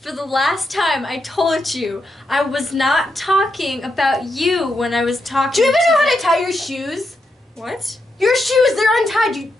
For the last time, I told you I was not talking about you when I was talking. Do you even know how to tie your shoes? What? Your shoes, they're untied. You,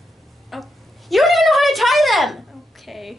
oh. you don't even know how to tie them. Okay.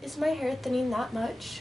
Is my hair thinning that much?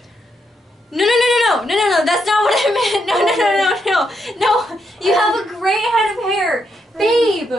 No, no, no, no, no, no, no, no, that's not what I meant. No, no, no, no, no, no. You have a great head of hair, babe.